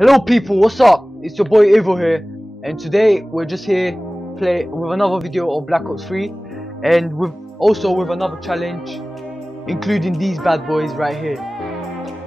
Hello people, what's up? It's your boy IVO here and today we're just here play with another video of Black Ops 3 and with also with another challenge including these bad boys right here.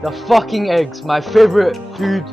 The fucking eggs, my favorite food.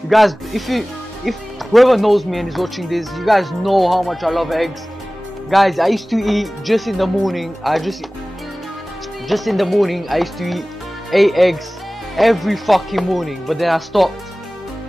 You guys if you if whoever knows me and is watching this, you guys know how much I love eggs. Guys, I used to eat just in the morning, I just just in the morning I used to eat 8 eggs every fucking morning but then I stopped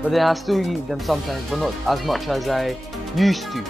but then I still eat them sometimes, but not as much as I used to.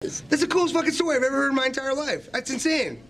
That's the coolest fucking story I've ever heard in my entire life. That's insane.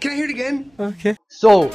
Can I hear it again? Okay. So,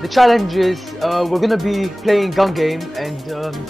the challenge is uh, we're gonna be playing gun game, and um,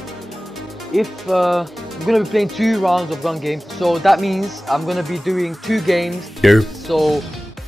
if uh, we're gonna be playing two rounds of gun game, so that means I'm gonna be doing two games. Here. So,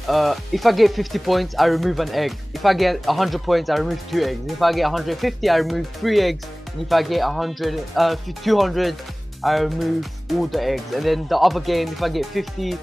uh, if I get 50 points, I remove an egg. If I get 100 points, I remove two eggs. If I get 150, I remove three eggs and if I get 100, uh, 200, I remove all the eggs. And then the other game, if I get 50,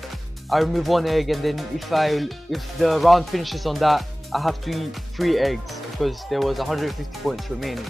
I remove one egg. And then if I, if the round finishes on that, I have to eat three eggs because there was 150 points remaining.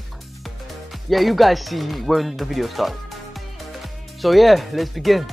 Yeah, you guys see when the video starts. So yeah, let's begin.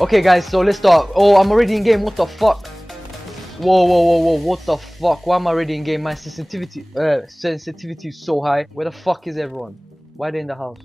Okay guys, so let's start. Oh, I'm already in game, what the fuck? Whoa, whoa, whoa, whoa, what the fuck? Why am I already in game? My sensitivity, uh, sensitivity is so high. Where the fuck is everyone? Why are they in the house?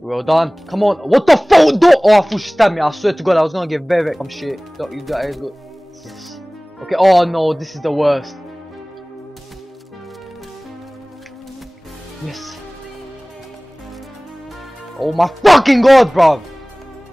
Well done. Come on. What the fuck? Don't. Oh, I she stabbed me. I swear to God, I was gonna get very some shit. Don't you guys good? Okay. Oh no, this is the worst. Yes. Oh my fucking God, bro.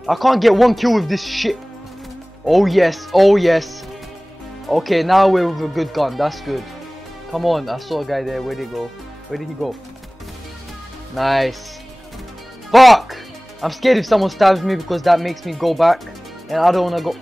I can't get one kill with this shit. Oh yes, oh yes. Okay, now we're with a good gun. That's good. Come on, I saw a guy there. Where did he go? Where did he go? Nice. Fuck! I'm scared if someone stabs me because that makes me go back. And I don't want to go...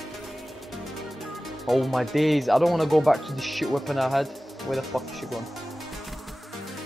Oh my days. I don't want to go back to the shit weapon I had. Where the fuck is she gone?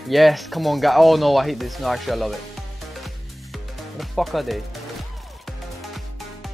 Yes, come on guy. Oh no, I hate this. No, actually I love it. Where the fuck are they?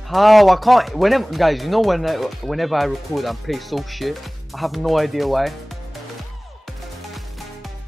How? I can't whenever guys you know when I, whenever I record and play so shit I have no idea why.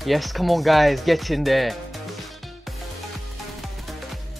Yes come on guys get in there.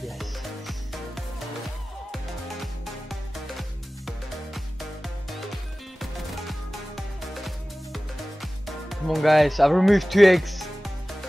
Yes. Come on guys I've removed two eggs.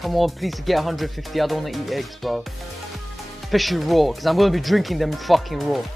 Come on please get 150 I don't want to eat eggs bro. Especially raw because I'm going to be drinking them fucking raw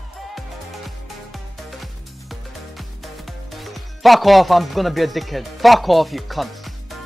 Fuck off, I'm gonna be a dickhead. Fuck off, you cunt.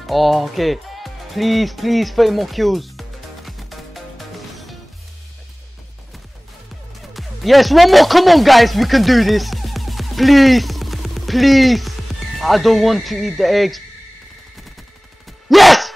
Oh, okay. Please, please, 30 more kills. Yes, one more. Come on, guys. We can do this. Please, please. I don't want to eat the eggs. Yes!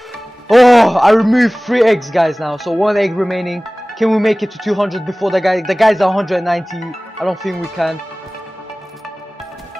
Oh, I removed three eggs, guys, now. So one egg remaining. Can we make it to 200 before the guy? The guy's 190. I don't think we can.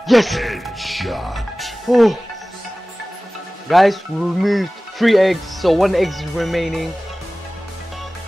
Yes! Headshot. Oh. Guys, we removed three eggs, so one egg is remaining.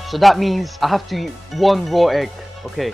So that means I have to eat one raw egg. Okay.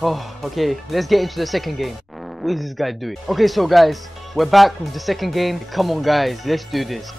Oh, okay. Let's get into the second game. What is this guy doing? Okay, so guys, we're back with the second game. Come on, guys. Let's do this.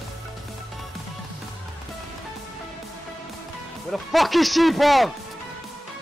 Where the fuck is she, bro?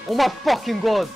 Oh my fucking god.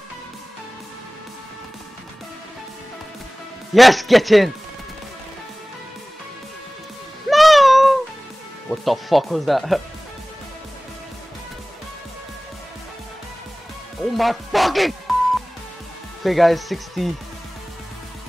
Yes, get in! No! What the fuck was that? oh my fucking Okay guys, 60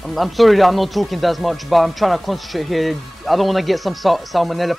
I'm, I'm sorry I'm not talking that much but I'm trying to concentrate here I don't want to get some sal salmonella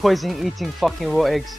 poison eating fucking raw eggs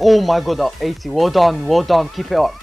Oh my god, uh, 80, well done, well done, keep it up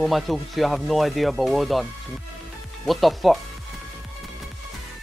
who am I talking to? I have no idea, but well done. What the fuck?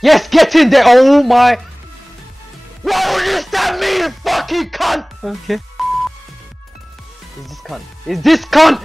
Yes, get in there! Oh my! Why would you stab me, you fucking cunt? Okay. Is this cunt? Is this cunt?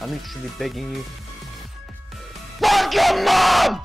I'm literally begging you. Fuck your mom!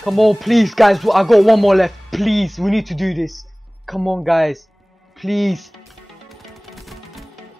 Come on, please, guys. I got one more left. Please, we need to do this. Come on, guys. Please.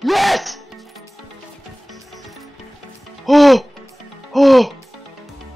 Yes! Oh! Oh!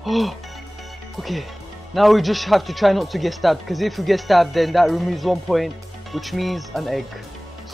Oh! Okay. Now we just have to try not to get stabbed because if we get stabbed then that removes one point which means an egg.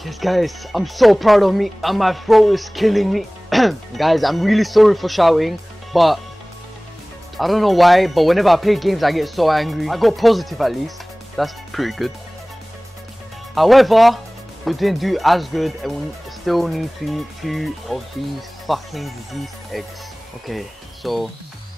Yes guys, I'm so proud of me and my throat is killing me. guys, I'm really sorry for shouting but I don't know why but whenever I play games I get so angry. I got positive at least. That's pretty good. However, we didn't do as good and we still need to eat two of these fucking diseased eggs. Okay, so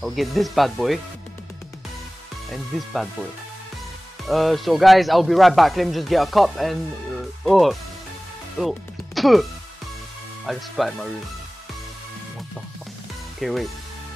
I'll get this bad boy and this bad boy. Uh, so guys, I'll be right back. Let me just get a cup and uh, oh, oh. I just spat in my room. What the fuck? Okay, wait.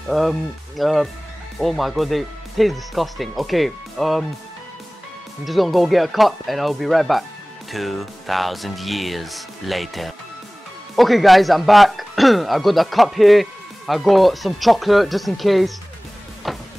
Um, uh, oh my god, they taste disgusting. Okay, um, I'm just gonna go get a cup and I'll be right back. 2,000 years later. Okay guys, I'm back. I got a cup here. I got some chocolate just in case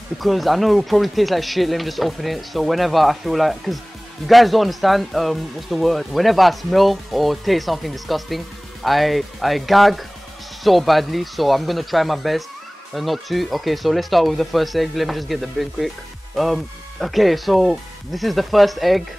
because I know it will probably taste like shit. Let me just open it. So whenever I feel like, because you guys don't understand, um, what's the word? Whenever I smell or taste something disgusting, I I gag so badly. So I'm gonna try my best uh, not to. Okay, so let's start with the first egg. Let me just get the bin quick. Um, okay, so this is the first egg.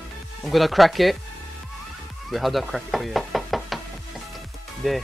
I'm gonna crack it. Wait, how do I crack it for you? There.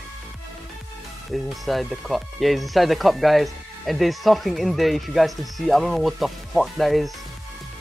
It's inside the cup. Yeah, it's inside the cup, guys. And there's something in there if you guys can see. I don't know what the fuck that is.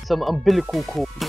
Some umbilical cord.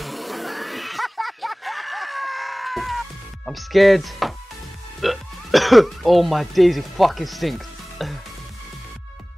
I'm scared. Oh my days it fucking stinks.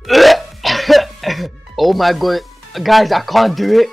Oh my god. Guys I can't do it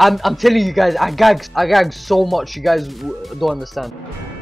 I'm, I'm telling you guys I gag I gag so much you guys don't understand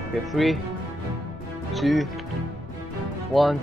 okay three two one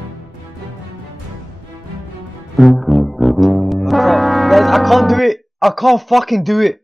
Guys, I can't do it. I can't fucking do it.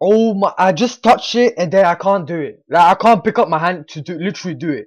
Oh my, I just touched it and then I can't do it. Like, I can't pick up my hand to do, literally do it.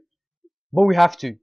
But we have to.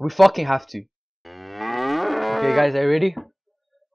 We fucking have to. Okay guys, are you ready?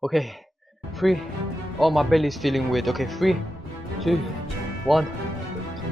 Okay, three. Oh, my belly's feeling weird. Okay, three, two, one.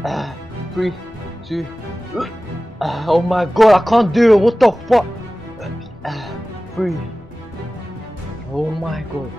Uh, three, two. Uh, oh my god, I can't do it. What the fuck? Uh, three. Oh my god.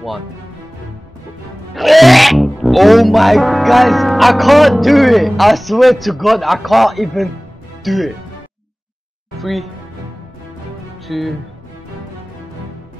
One. oh my guys, I can't do it. I swear to God, I can't even do it. Three, two,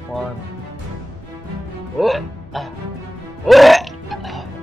one.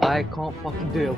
I can't fucking do it.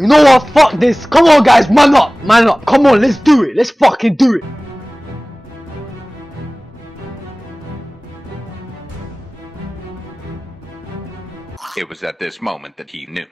You know what? Fuck this. Come on, guys. Man up. Man up. Come on. Let's do it. Let's fucking do it. It was at this moment that he knew.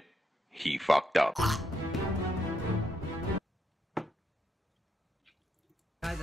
He fucked up.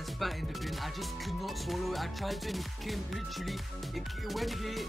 I spat in the bin. I just could not swallow it. I tried to and it came literally, it, it went here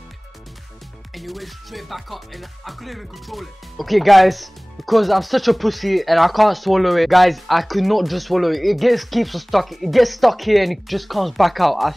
and it went straight back up and I couldn't even control it. Okay guys, because I'm such a pussy and I can't swallow it. Guys, I could not just swallow it. It gets keeps stuck. It gets stuck here and it just comes back out. I,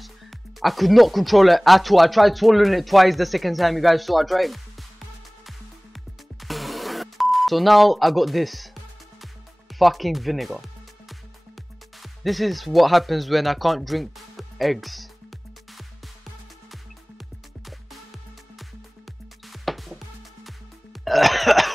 I could not control it at all. I tried swallowing it twice the second time you guys saw. I tried so now I got this. Fucking vinegar. This is what happens when I can't drink eggs.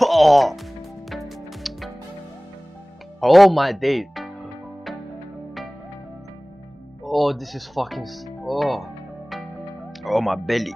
oh. oh my days. Oh, this is fucking. Oh. Oh, my belly.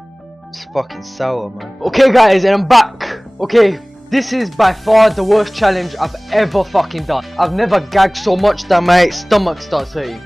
It's fucking sour, man. Okay, guys, and I'm back. Okay, this is by far the worst challenge I've ever fucking done. I've never gagged so much that my stomach starts hurting.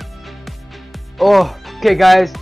Oh, okay guys.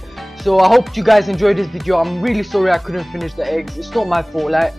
So I hope you guys enjoyed this video. I'm really sorry I couldn't finish the eggs. It's not my fault. Like,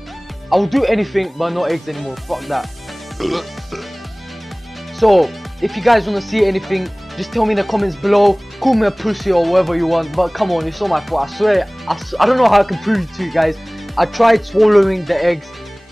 I will do anything but not eggs anymore. Fuck that. so, if you guys want to see anything, just tell me in the comments below. Call me a pussy or whatever you want. But come on, it's not my fault. I swear. I, I don't know how I can prove it to you guys. I tried swallowing the eggs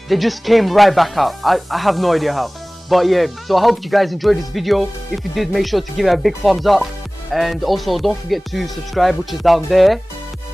they just came right back out. I, I have no idea how. But yeah, so I hope you guys enjoyed this video. If you did, make sure to give it a big thumbs up. And also, don't forget to subscribe, which is down there.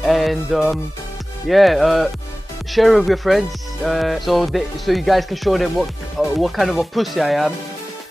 And um, yeah, uh, share it with your friends. Uh, so they, so you guys can show them what uh, what kind of a pussy I am.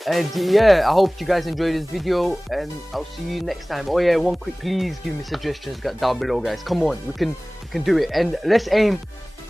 And yeah, I hope you guys enjoyed this video. And I'll see you next time. Oh yeah, one quick, please give me suggestions down below, guys. Come on, we can we can do it. And let's aim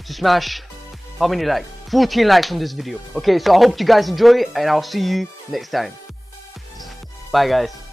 to smash how many likes? 14 likes on this video. Okay, so I hope you guys enjoy and I'll see you next time. Bye guys.